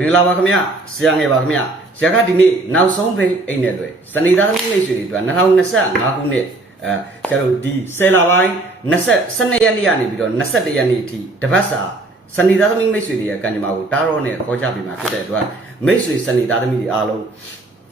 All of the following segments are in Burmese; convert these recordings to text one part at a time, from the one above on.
မင်္ဂလာပါခင်ဗျဆရာငယ်ပါခင်ဗျရကဒီနေ့နောက်ဆုံးပိတ်အိမ်နဲ့တွေ့စနေသားသမီးမိတ်ဆွေတွေအတွက်2025ခုနှစ်အဲကျတော့ဒီ10လပိုင်း20 12ရက်နေ့ကနေပြီးတော့21ရက်နေ့အထိတပတ်စာစနေသားသမီးမိတ်ဆွေတွေရဲ့ကံကြမ္မာကိုတားတော့နဲ့ခေါ်ချပြီးမှဖြစ်တဲ့အတွက်မိတ်ဆွေစနေသားသမီးတွေအားလုံး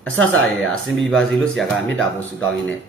အဆဆရရအစင်ပြပါစီလို့ဆရာကမေတ္တာပို့ဆုတောင်းရင်းနဲ့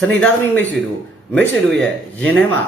စနေသားသမီးမိတ်ဆွေတို့မိတ်ဆွေတို့ရဲ့ရင်ထဲမှာ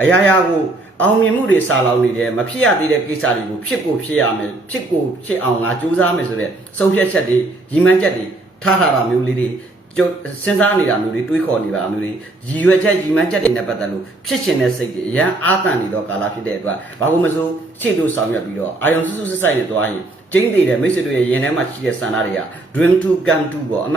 အရာရာကိုအောင်မြင်မှုတွေစာလောင်နေတယ်မဖြစ်ရသေးတဲ့ကိစ္စတွေကိုဖြစ်ကိုဖြစ်ရမယ်ဖြစ်ကိုဖြစ်အောင်ငါကြိုးစားမယ်ဆိုတဲ့ဆုံးဖြတ်ချက်တွေရည်မှန်းချက်တွေထားထားတာမျိုးလေးတွေကြိုစဉ်းစားနေတာမျိုးတွေတွေးခေါ်နေတာမျိုးတွေရည်ရွယ်ချက်ရည်မှန်းချက်တွေနဲ့ပတ်သက်လို့ဖြစ်ရှင်တဲ့စိတ်တွေအရန်အားတန်နေတော့ကာလဖြစ်တဲ့အတွက်ဘာလို့မဆိုရှေ့တို့ဆောင်ရွက်ပြီးတော့အာယုံစုစုဆက်ဆိုင်နေသွားရင်ကျင်းတည်တဲ့မိတ်ဆွေတို့ရဲ့ရင်ထဲမှာရှိတဲ့ဆန္ဒတွေက dream to come to ပေါ့အမှ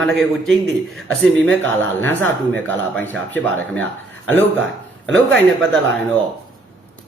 န်တကယ်ကိုကျင်းတည်အစဉ်ပြေမဲ့ကာလလမ်းစာတူမဲ့ကာလအပိုင်းရှာဖြစ်ပါတယ်ခင်ဗျအလုတ်ကိုင် အလုတ်ကိုင်နဲ့ပတ်သက်လာရင်တော့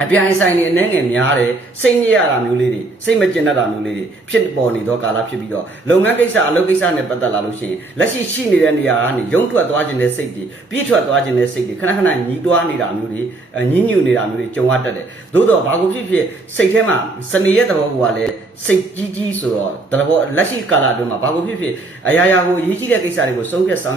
အပြိုင်ဆိုင်နေအနေငယ်များတယ်စိတ်ညစ်ရတာမျိုးလေးတွေစိတ်မကျင်တတ်တာမျိုးလေးတွေဖြစ်ပေါ်နေတော့ကာလဖြစ်ပြီးတော့လုပ်ငန်းကိစ္စအလုပ်ကိစ္စနဲ့ပတ်သက်လာလို့ရှိရင်လက်ရှိရှိနေတဲ့နေရာကနေရုံထွက်သွားခြင်းတဲ့စိတ်တွေပြည့်ထွက်သွားခြင်းတဲ့စိတ်တွေခဏခဏညီးတွားနေတာမျိုးတွေညှဉ်းညူနေတာမျိုးတွေကြုံရတတ်တယ်သို့တော့ဘာကိုဖြစ်ဖြစ်စိတ်ထဲမှာစနေရဲ့သဘောကလည်း စိတ်ကြီးကြီးဆိုတော့တဘောလက်ရှိကာလအတွင်းမှာဘာကိုဖြစ်ဖြစ်အရာရာကိုရေးကြည့်တဲ့ကိစ္စတွေကိုဆုံးဖြတ်ဆောင်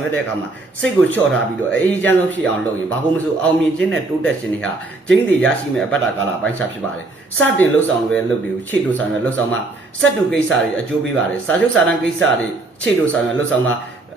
ရွက်တဲ့အခါမှာစိတ်ကိုချော့ထားပြီးတော့အေးအေးချမ်းဆုံးဖြစ်အောင်လုပ်ရင်ဘာကိုမဆိုအောင်မြင်ခြင်းနဲ့တိုးတက်ခြင်းတွေဟာကျင်းတည်ရရှိမဲ့အပတ်တာကာလအပိုင်းခြားဖြစ်ပါတယ်စတင်လှုပ်ဆောင်တဲ့လုပ်တွေကိုခြေတို့ဆောင်ရွက်လှုပ်ဆောင်မှစက်တူကိစ္စတွေအကျိုးပေးပါတယ်စာချုပ်စာတမ်းကိစ္စတွေခြေတို့ဆောင်ရွက်လှုပ်ဆောင်မှ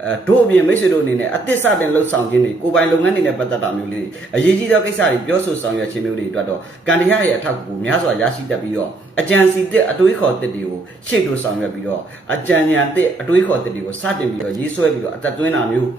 အဲတို့အပြင်မိတ်ဆွေတို့အနေနဲ့အသစ်စတင်လှုပ်ဆောင်ခြင်းတွေကိုယ်ပိုင်လုပ်ငန်းတွေနဲ့ပတ်သက်တာမျိုးလေးတွေအရေးကြီးသောကိစ္စတွေပြောဆိုဆောင်ရွက်ခြင်းမျိုးတွေအတွက်တော့ကံတရားရဲ့အထောက်အကူများစွာရရှိတတ်ပြီးတော့အကြံစီတဲ့အတွေးခေါ်တစ်တွေကိုရှေ့တို့ဆောင်ရွက်ပြီးတော့အကြံဉာဏ်တဲ့အတွေးခေါ်တစ်တွေကိုစတင်ပြီးတော့ရေးဆွဲပြီးတော့အသက်သွင်းတာမျိုး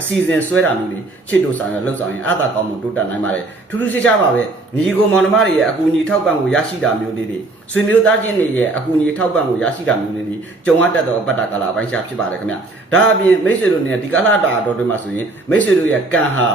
အစီအစဉ်ဆွဲတာမျိုးတွေချစ်တို့ဆောင်ရလှုပ်ဆောင်ရင်အသာကောင်းမှုတိုးတက်နိုင်ပါတယ်ထူးထူးခြားခြားပါပဲညီကိုမောင်နှမတွေရဲ့အကူအညီထောက်ပံ့ကိုရရှိတာမျိုးလေးတွေဆွေမျိုးသားချင်းတွေရဲ့အကူအညီထောက်ပံ့ကိုရရှိတာမျိုးလေးတွေကြုံရတတ်သောပတ်တာကာလအပိုင်းခြားဖြစ်ပါတယ်ခင်ဗျဒါအပြင်မိတ်ဆွေတို့နဲ့ဒီကာလတာတော်တွေမှာဆိုရင်မိတ်ဆွေတို့ရဲ့ကံဟာ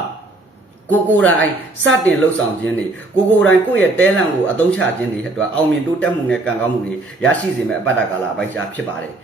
ကိုကိုယ်တိုင်စတင်လှုပ်ဆောင်ခြင်းတွေကိုကိုယ်တိုင်ကိုယ့်ရဲ့တဲလန့်ကိုအသုံးချခြင်းတွေအတွက်အောင်မြင်တိုးတက်မှုနဲ့ကံကောင်းမှုတွေရရှိစေမယ့်အပတ်တာကာလအပိုင်းခြားဖြစ်ပါတယ်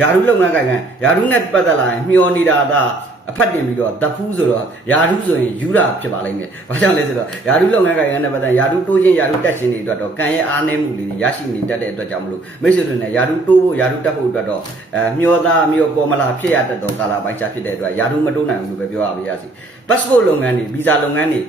ယာရုလုပ်ငန်းကိုင်ကန်ယာရုနဲ့ပတ်သက်လာရင်မျောနေတာသာ အဖတ်တင်ပြီးတော့တဖူးဆိုတော့ယာရုဆိုရင်ယူတာဖြစ်ပါလိမ့်မယ်။ဘာကြောင့်လဲဆိုတော့ယာရုလုပ်ငန်းကိုင်ရတဲ့ပတ်သက်ယာရုတိုးခြင်းယာရုတက်ခြင်းတွေအတွက်တော့ကံရဲ့အားနည်းမှုလေးတွေရရှိနေတတ်တဲ့အတွက်ကြောင့်မလို့မိတ်ဆွေတွေနဲ့ယာရုတိုးဖို့ယာရုတက်ဖို့အတွက်တော့အဲမျောသားမျောပေါ်မလာဖြစ်ရတတ်သောကာလပိုင်းခြားဖြစ်တဲ့အတွက်ယာရုမတိုးနိုင်ဘူးလို့ပဲပြောရပါရစေ။ passport လုပ်ငန်းတွေဗီဇာလုပ်ငန်းတွေ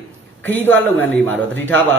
ခရီးသွားလုပ်ငန်းတွေမှာတော့တတိထားပါ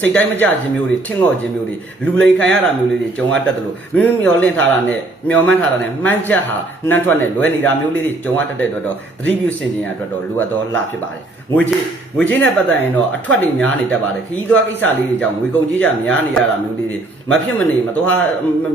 စိတ်တိုင်းမကြခြင်းမျိုးတွေထင်ငေါ့ခြင်းမျိုးတွေလူလိန်ခံရတာမျိုးလေးတွေကြုံရတတ်တယ်လို့မိမိမျောလင့်ထားတာနဲ့မျောမှန်းထားတာနဲ့မှန်းချက်ဟာနှမ်းထွက်နဲ့လွဲနေတာမျိုးလေးတွေကြုံရတတ်တဲ့အတွက်တော့သတိပြုစင်ကြင်ရအတွက်တော့လိုအပ်သောလဖြစ်ပါတယ်ငွေကြေးငွေကြေးနဲ့ပတ်သက်ရင်တော့အထွက်တွေများနေတတ်ပါတယ်ခရီးသွားကိစ္စလေးတွေကြောင့်ငွေကုန်ကြေးကြများနေရတာမျိုးလေးတွေမဖြစ်မနေမသွား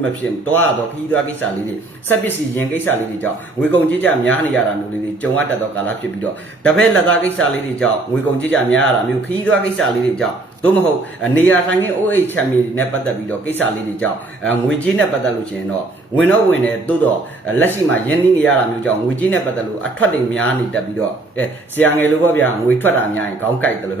မဖြစ်သွားတော့ခရီးသွားကိစ္စလေးတွေစက်ပစ္စည်းရင်ကိစ္စလေးတွေကြောင့်ငွေကုန်ကြေးကြများနေရတာမျိုးလေးတွေကြုံရတတ်သောကာလဖြစ်ပြီးတော့တပည့်လက်သားကိစ္စလေးတွေကြောင့်ငွေကုန်ကြေးကြများရတာမျိုးခရီးသွားကိစ္စလေးတွေကြောင့် သို့မဟုတ်နေရာထိုင်ခင်း OH ချမ်းမြေနဲ့ပတ်သက်ပြီးတော့ကိစ္စလေးတွေကြောင့်ငွေကြေးနဲ့ပတ်သက်လို့ရှိရင်တော့ဝင်တော့ဝင်တယ်သို့တော့လက်ရှိမှာရင်းနှီးနေရတာမျိုးကြောင့်ငွေကြေးနဲ့ပတ်သက်လို့အထွက်တွေများနေတတ်ပြီးတော့အဲဆရာငယ်လိုပေါ့ဗျာငွေထွက်တာများရင်ခေါင်းကိုက်တယ်လို့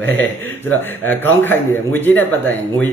ပဲဆိုတော့အဲခေါင်းကိုက်နေတယ်ငွေကြေးနဲ့ပတ်သက်ရင်ငွေ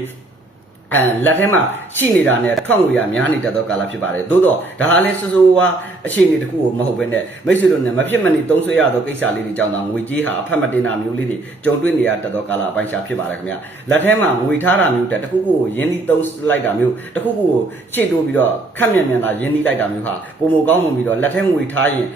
အဲလက်ထဲမှာရှိနေတာနဲ့ထွက်ငွေရများနေတတ်သောကာလဖြစ်ပါတယ်သို့တော့ဒါဟာလည်းစိုးစိုးဝါအခြေအနေတစ်ခုကိုမဟုတ်ဘဲနဲ့မိတ်ဆွေတို့နဲ့မဖြစ်မနေသုံးဆွဲရသောကိစ္စလေးတွေကြောင့်တော့ငွေကြေးဟာအဖက်မတင်တာမျိုးလေးတွေကြုံတွေ့နေရတတ်သောကာလအပိုင်းရှာဖြစ်ပါတယ်ခင်ဗျလက်ထဲမှာငွေထားတာမျိုးတက်တစ်ခုခုကိုရင်းနှီးသုံးလိုက်တာမျိုးတစ်ခုခုကိုရှေ့တိုးပြီးတော့ခက်မြန်မြန်သာရင်းနှီးလိုက်တာမျိုးဟာပုံမကောင်းမှပြီးတော့လက်ထဲငွေထားရင်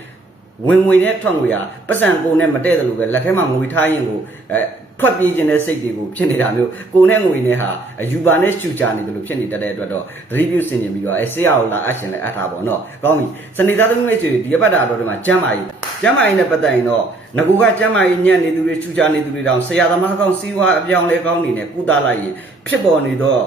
ဝင်ငွေနဲ့ထွက်ငွေဟာပတ်စံကုန်နဲ့မတည့်တယ်လို့ပဲလက်ထဲမှာငွေထားရင်ကိုအဲ ထွက်ပြေးခြင်းတဲ့စိတ်တွေကိုဖြစ်နေတာမျိုးကိုနဲ့ငွေနဲ့ဟာယူပါနဲ့ရှူချနေတယ်လို့ဖြစ်နေတတ်တဲ့အတွက်တော့သတိပြုစင်ကျင်ပြီးတော့အဲဆေးရအောင်လာအပ်ရှင်လဲအပ်ထားပါတော့ကောင်းပြီစနေသားသမီးမိတ်ဆွေဒီအပတ်တာတော့ဒီမှာကျမ်းမာရေးကျမ်းမာရေးနဲ့ပတ်သက်ရင်တော့ငကူကကျမ်းမာရေးညံ့နေသူတွေရှူချနေသူတွေတောင်ဆရာသမားကောင်းစီးပွားအပြောင်းလဲကောင်းနေနဲ့ကုသလိုက်ရင်ဖြစ်ပေါ်နေတော့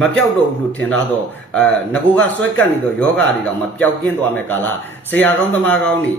မပြောက်တော့ဘူးလို့ထင်သားတော့အဲငကူကဆွဲကပ်နေတော့ယောဂတွေတောင်မပျောက်ကင်းသွားမဲ့ကာလဆရာကောင်းသမားကောင်းနေ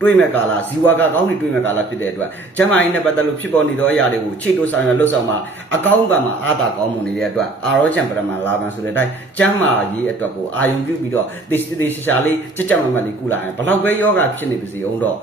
တွေးမဲ့ကာလဇီဝကကောင်းနေတွေးမဲ့ကာလဖြစ်တဲ့အတွက်ကျမ်းမာရေးနဲ့ပတ်သက်လို့ဖြစ်ပေါ်နေသောအရာတွေကိုချိတ်တိုးဆောင်ရလှုပ်ဆောင်မှာအကောင်းကံမှာအာသာကောင်းမွန်နေတဲ့အတွက်အာရောချံပရမန်လာပန်ဆိုတဲ့အတိုင်းကျမ်းမာရေးအတွက်ကိုအာယုံပြုပြီးတော့တေတေရှာရှာလေးကြက်ကြောင်မမလေးကုလာရင်ဘလောက်ပဲယောဂဖြစ်နေပါစေအောင်တော့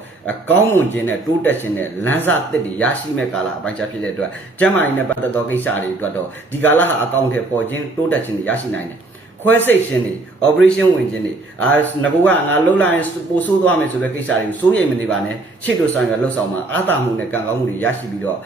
ကောင်းမွန်ခြင်းနဲ့တိုးတက်ခြင်းနဲ့လမ်းစာတစ်တွေရရှိမဲ့ကာလအပိုင်းခြားဖြစ်တဲ့အတွက်ကျမ်းမာရေးနဲ့ပတ်သက်သောကိစ္စတွေအတွက်တော့ဒီကာလဟာအကောင့်ထဲပေါ်ခြင်းတိုးတက်ခြင်းတွေရရှိနိုင်တယ် ခွဲစိတ်ရှင်းနေ operation ဝင်ခြင်းနေအာငကူကငါလှုပ်လိုက်ရင်ပိုဆိုးသွားမယ်ဆိုတဲ့ကိစ္စတွေကိုစိုးရိမ်မနေပါနဲ့ရှေ့တို့ဆောင်ရလှုပ်ဆောင်မှာအာသာမှုနဲ့ကံကောင်းမှုတွေရရှိပြီးတော့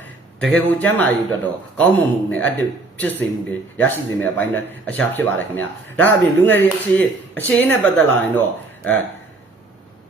တကယ်ကိုကျမ်းမာရေးအတွက်တော့ကောင်းမွန်မှုနဲ့အတ္တဖြစ်စေမှုတွေရရှိစေမယ့်အပိုင်းနဲ့အရှာဖြစ်ပါတယ်ခင်ဗျာဒါအပြင်လူငယ်တွေအခြေအခြေနဲ့ပတ်သက်လာရင်တော့အဲ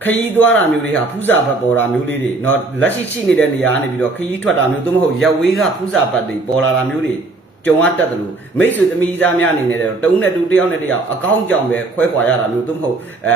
ခရီးသွားတာမျိုးတွေဟာဖူးစာဘတ်ပေါ်တာမျိုးလေးတွေเนาะလက်ရှိရှိနေတဲ့နေရာကနေပြီးတော့ခရီးထွက်တာမျိုးသို့မဟုတ်ရက်ဝေးကဖူးစာဘတ်တွေပေါ်လာတာမျိုးတွေ ကြုံရတတ်တယ်လို့မိတ်ဆွေသမီးသားများအနေနဲ့တော့တုံးနဲ့တူတယောက်နဲ့တယောက်အကောင့်ကြောင့်ပဲခွဲခွာရတာမျိုးသို့မဟုတ်အဲ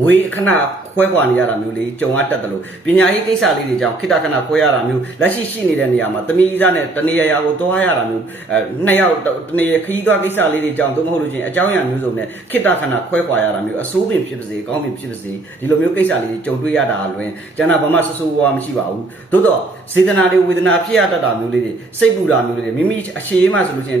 ဝေးခဏခွဲခွာနေရတာမျိုးလေးကြုံရတတ်တယ်လို့ပညာရေးကိစ္စလေးတွေကြောင့်ခိတခဏခွဲရတာမျိုးလက်ရှိရှိနေတဲ့နေရာမှာသမီးသားနဲ့တနေရာရာကိုသွားရတာမျိုးအဲနှစ်ယောက်တနေခရီးသွားကိစ္စလေးတွေကြောင့်သို့မဟုတ်လို့ချင်းအကြောင်းအရာမျိုးစုံနဲ့ခိတခဏခွဲခွာရတာမျိုးအစိုးပင်ဖြစ်ပါစေကောင်းပင်ဖြစ်ပါစေဒီလိုမျိုးကိစ္စလေးတွေကြုံတွေ့ရတာလွင်ကျန်တာဘာမှဆဆူဝါမရှိပါဘူးသို့တော့စေတနာတွေဝေဒနာဖြစ်ရတတ်တာမျိုးလေးတွေစိတ်ပူတာမျိုးလေးတွေမိမိအခြေအေးမှဆိုလို့ချင်း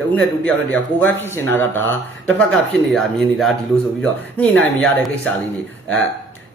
တဦးနဲ့တူတယောက်နဲ့တယောက်ကိုယ်ကဖြစ်နေတာကဒါတစ်ဖက်ကဖြစ်နေတာမြင်နေတာဒီလိုဆိုပြီးတော့ညှိနှိုင်းမရတဲ့ကိစ္စလေးတွေအဲ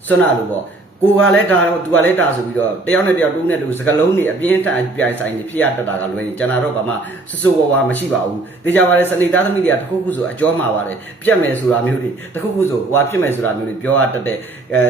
ဆွမ်းနာလို့ပေါ့ကိုကလည်းဒါတော့သူကလည်းဒါဆိုပြီးတော့တယောက်နဲ့တယောက်တူနဲ့တူစကလုံးတွေအပြင်းထန်အပြိုင်ဆိုင်တွေဖြစ်ရတတ်တာကလွယ်ရင်ကျန်တာတော့ဘာမှဆဆူဝါဝါမရှိပါဘူးတေချာပါလေစနေသားသမီးတွေကတခုခုဆိုအကျော်မှာပါတယ်ပြက်မယ်ဆိုတာမျိုးတွေတခုခုဆိုဟွာဖြစ်မယ်ဆိုတာမျိုးတွေပြောရတတ်တဲ့အဲ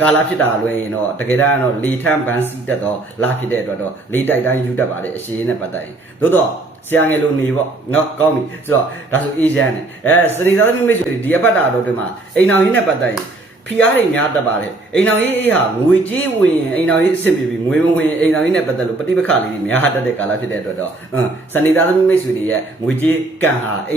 ကာလာဖြစ်တာလွယ်ရင်တော့တကယ်တမ်းကတော့လေထမ်းဗန်းစီးတက်တော့လာဖြစ်တဲ့အတွက်တော့လေတိုက်တိုင်းယူတတ်ပါတယ်အရှိန်နဲ့ပတ်သက်ရင်သို့တော့ဆရာငယ်လိုနေပေါ့နော်ကောင်းပြီဆိုတော့ဒါဆိုအေးချမ်းတယ်အဲစနေသားသမီးမိတ်ဆွေတွေဒီအပတ်တာတော့ဒီမှာအိမ်အောင်ရင်းနဲ့ပတ်သက်ရင် ဖီအားတွေများတတ်ပါတယ်အိမ်တော်ရေးအေးဟာငွေကြေးဝင်ရင်အိမ်တော်ရေးအဆင်ပြေပြီငွေမဝင်ရင်အိမ်တော်ရေးနဲ့ပတ်သက်လို့ပဋိပက္ခလေးတွေများတတ်တဲ့ကာလဖြစ်တဲ့အတွက်တော့ဟမ်စနေသားသမီးမိတ်ဆွေတွေရဲ့ငွေကြေးကံဟာအိ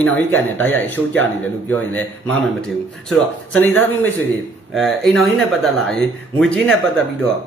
မ်တော်ရေးကံနဲ့တိုက်ရိုက်အရှုံးကျနေတယ်လို့ပြောရင်လည်းမှားမှန်မတင်ဘူးဆိုတော့စနေသားသမီးမိတ်ဆွေတွေအဲအိမ်တော်ရေးနဲ့ပတ်သက်လာရင်ငွေကြေးနဲ့ပတ်သက်ပြီးတော့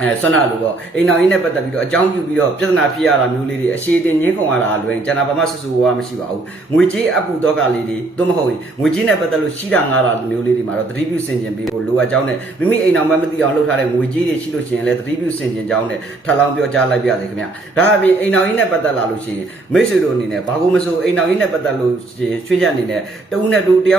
အဲဆွမ်းနာလို့တော့အိမ်တော်ကြီးနဲ့ပတ်သက်ပြီးတော့အကြောင်းပြုပြီးတော့ပြဿနာဖြစ်ရတာမျိုးလေးတွေအရှိတင်ငင်းခုံရတာလွယ်ရင်ကျန်တာဘာမှဆဆူဝါမရှိပါဘူးငွေကြေးအပူတော့ကလေးတွေသို့မဟုတ်ရင်ငွေကြေးနဲ့ပတ်သက်လို့ရှိတာငါတာမျိုးလေးတွေမှာတော့သတိပြုဆင်ခြင်ပေးဖို့လိုအပ်ကြောင်းနဲ့မိမိအိမ်တော်မှမသိအောင်လုပ်ထားတဲ့ငွေကြေးတွေရှိလို့ရှိရင်လည်းသတိပြုဆင်ခြင်ကြောင်းနဲ့ထပ်လောင်းပြောကြားလိုက်ပါရစေခင်ဗျဒါအပြင်အိမ်တော်ကြီးနဲ့ပတ်သက်လာလို့ရှိရင်မိတ်ဆွေတို့အနေနဲ့ဘာကိုမဆိုအိမ်တော်ကြီးနဲ့ပတ်သက်လို့ရှိရင်ချွေးချက်အနေနဲ့တဦးနဲ့တူတယော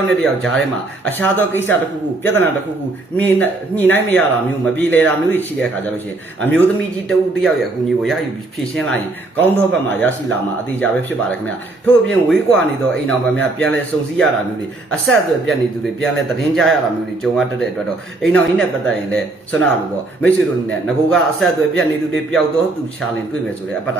က်နဲ့တယောက်ကြားထဲမှာအခြားသောကိစ္စတစ်ခုခုပြဿနာတစ်ခုခုမြင်ညှိနှိုင်းမရတာမျိုးမပြေလည်တာမျိုးတွေရှိတဲ့အခါကျလို့ရှိရင်အမျိုးသမီးကြီးတဦးတယောက်ရဲ့အကူအညီကိုရယူပြီးဖြည့်ရှင်းလိုက်ရင်ကောင်းသောဘက်မှာရရှိလာမှာအသေးကြပဲဖြစ်ပါတယ်ခင်ဗျထို့အပြင်ဝေးကွာနေသောအိမ်တော်ဗများပြန်လဲစုံစည်းရတာမျိုးတွေအဆက်အသွယ်ပြတ်နေသူတွေပြန်လဲသတင်းကြားရတာမျိုးတွေကြုံရတတ်တဲ့အတွက်တော့အိမ်တော်ကြီးနဲ့ပတ်သက်ရင်လည်းဆွနာလို့ပေါ့မိတ်ဆွေတို့နဲ့ငကိုကအဆက်အသွယ်ပြတ်နေသူတွေပျောက်သောသူချာလင်တွေ့မယ်ဆိုတဲ့အပတ္တ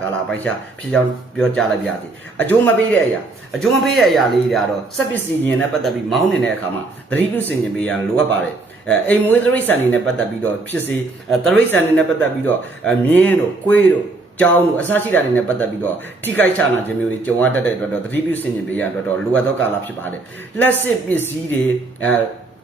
ကာလာပိုင်းရှာဖြစ်ကြောင်းပြောကြားလိုက်ပါသည်အကျိုးမပေးတဲ့အရာအကျိုးမပေးတဲ့အရာလေးတွေကတော့စက်ပစ္စည်းရင်နဲ့ပတ်သက်ပြီးမောင်းနေတဲ့အခါမှာသတိပြုဆင်ခြင်ပေးရန်လိုအပ်ပါတယ်အဲအိမ်မွေးသရိတ်ဆန်နေနဲ့ပတ်သက်ပြီးတော့ဖြစ်စီအဲသရိတ်ဆန်နေနဲ့ပတ်သက်ပြီးတော့အမြင်းတို့ကိုွေးတို့ကြောင်းတို့အစရှိတာတွေနဲ့ပတ်သက်ပြီးတော့ထိခိုက်ချနာခြင်းမျိုးတွေကြုံရတတ်တဲ့အတွက်တော့သတိပြုဆင်ခြင်ပေးရအတွက်တော့လိုအပ်သောကာလဖြစ်ပါတယ်လက်စစ်ပစ္စည်းတွေအဲ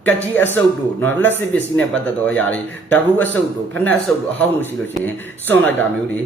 ကကြီးအစုပ်တို့နော်လက်စစ်ပစ္စည်းနဲ့ပတ်သက်သောအရာတွေဓာတ်ဘူးအစုပ်တို့ဖနက်အစုပ်တို့အဟောင်းလို့ရှိလို့ရှိရင်စွန့်လိုက်တာမျိုးတွေ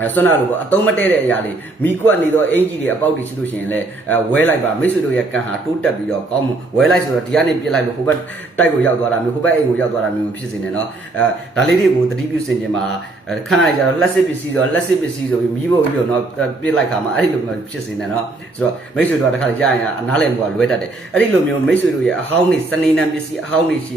အဲဆွမ်းနာလို့ပေါ့အတုံးမတဲတဲ့အရာလေးမိကွက်နေတော့အင်ကြီးတွေအပေါက်တွေရှိလို့ရှိရင်လည်းအဲဝဲလိုက်ပါမိတ်ဆွေတို့ရဲ့ကံဟာတိုးတက်ပြီးတော့ကောင်းမှုဝဲလိုက်ဆိုတော့ဒီကနေပြစ်လိုက်လို့ဟိုဘက်တိုက်ကိုရောက်သွားတာမျိုးဟိုဘက်အိမ်ကိုရောက်သွားတာမျိုးမဖြစ်စေနဲ့နော်အဲဒါလေးတွေကိုတတိပြုစင်ခြင်းမှာအဲခဏလိုက်ကြတော့လက်စစ်ပစ္စည်းဆိုလက်စစ်ပစ္စည်းဆိုပြီးမိဖို့ပြီးတော့နော်ပြစ်လိုက်ခါမှာအဲ့ဒီလိုမျိုးဖြစ်စေနဲ့နော်ဆိုတော့မိတ်ဆွေတို့ကတခါကြာရင်အနားလည်မှုကလွဲတတ်တယ်အဲ့ဒီလိုမျိုးမိတ်ဆွေတို့ရဲ့အဟောင်းတွေစနေနံပစ္စည်းအဟောင်းတွေရှိ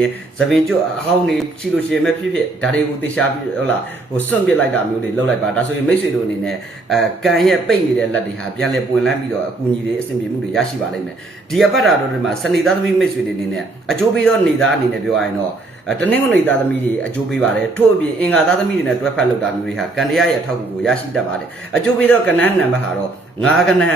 ရင်သပင်ကျွတ်အဟောင်းတွေရှိလို့ရှိရင်ပဲဖြစ်ဖြစ်ဒါတွေကိုသေချာပြီးဟုတ်လားဟိုစွန့်ပစ်လိုက်တာမျိုးတွေလုပ်လိုက်ပါဒါဆိုရင်မိတ်ဆွေတို့အနေနဲ့အဲကံရဲ့ပိတ်နေတဲ့လက်တွေဟာပြန်လဲပွင့်လန်းပြီးတော့အကူအညီတွေအဆင်ပြေမှုတွေရရှိပါလိမ့်မယ်ဒီအပတ်တာတို့တွေမှာစနေသားသမီးမိတ်ဆွေတွေအနေနဲ့အကျိုးပေးသောနေသားအနေနဲ့ပြောရရင်တော့အဲတနင်္ဂနွေသားသမီးတွေအကျိုးပေးပါတယ်ထို့အပြင်အင်္ဂါသားသမီးတွေနဲ့တွဲဖက်လုပ်တာမျိုးတွေဟာကံတရားရဲ့အထောက်အကူကိုရရှိတတ်ပါတယ်အကျိုးပေးသောကဏ္ဍနံပါတ်ဟာတော့9ကဏ္ဍ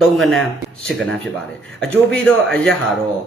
3ကဏ္ဍ10ကဏ္ဍဖြစ်ပါတယ်အကျိုးပေးသောအရက်ဟာတော့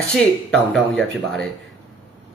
အရှိတောင်တောင်ရက်ဖြစ်ပါတယ်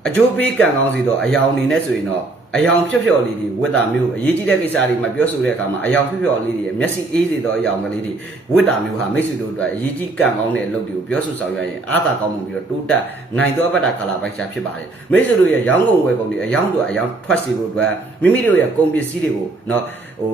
အကျိုးပေးကံကောင်းစီတော့အယောင်အနေနဲ့ဆိုရင်တော့ အယောင်ဖြော့ဖြော့လေးတွေဝတ်တာမျိုးအရေးကြီးတဲ့ကိစ္စတွေမှာပြောဆိုတဲ့အခါမှာအယောင်ဖြော့ဖြော့လေးတွေမျက်စိအေးစေသောအယောင်ကလေးတွေဝတ်တာမျိုးဟာမိတ်ဆွေတို့အတွက်အရေးကြီးကံကောင်းတဲ့အလုပ်တွေကိုပြောဆိုဆောင်ရွက်ရင်အားသာကောင်းမှုပြီးတော့တိုးတက်နိုင်သောအပတ္တကာလာပိုက်ရှာဖြစ်ပါတယ်မိတ်ဆွေတို့ရဲ့ရောင်းကုန်ဝယ်ကုန်တွေအယောင်တို့အယောင်ထွက်စီဖို့အတွက်မိမိတို့ရဲ့ကုန်ပစ္စည်းတွေကိုနော်ဟို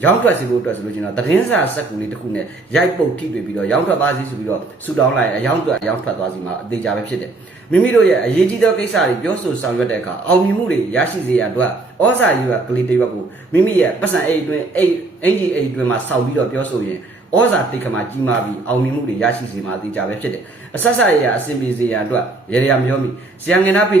ရောင်းထွက်စီဖို့အတွက်ဆိုလို့ချင်းတော့သတင်းစာစက်ကူလေးတစ်ခုနဲ့ရိုက်ပုတ်ထိတွေ့ပြီးတော့ရောင်းထွက်ပါစီဆိုပြီးတော့ဆူတောင်းလိုက်အယောင်တို့အယောင်ထွက်သွားစီမှာအသေးကြပဲဖြစ်တယ်မိမိတို့ရဲ့အရေးကြီးသောကိစ္စတွေပြောဆိုဆောင်ရွက်တဲ့အခါအောင်မြင်မှုတွေရရှိစေရန်အတွက်ဩဇာယူကကလေးတစ်ယောက်ကိုမိမိရဲ့ပတ်စံအိတ်အတွင်းအိတ်အင်ဂျီအိတ်အတွင်းမှာစောင့်ပြီးတော့ပြောဆိုရင်ဩဇာတိတ်ခါမှာကြီးမားပြီးအောင်မြင်မှုတွေရရှိစေမှာအသေးကြပဲဖြစ်တယ်အဆက်ဆက်ရရအဆင်ပြေစေရန်အတွက်ရေရရမျောမိဇယံငင်နာဖေး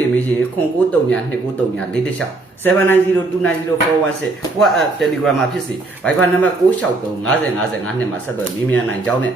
တွေမေးချင်ခွန်93ညာ293ညာ4တစ်790290416 WhatsApp Telegram မှာဖြစ်စီ Viber နံပါတ်663 50 50 52မှာဆက်သွယ်မြင်းမြန်နိုင်ကြောင်းနဲ့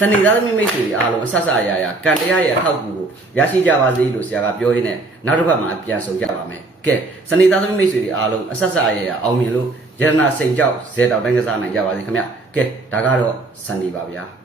စစနေသားသမီးမိတ်ဆွေတွေအားလုံးအဆက်ဆက်အရာရာကံတရားရဲ့အထောက်အကူကိုရရှိကြပါစေလို့ဆရာကပြောရင်းနဲ့နောက်တစ်ပတ်မှာပြန်ဆုံကြပါမယ်ကဲစနေသားသမီးမိတ်ဆွေတွေအားလုံးအဆက်ဆက်အရာရာအောင်မြင်လို့ရတနာစိန်ကြောက်ဇေတောက်တိုင်းကစားနိုင်ကြပါစေခင်ဗျကဲဒါကတော့စနေပါဗျာ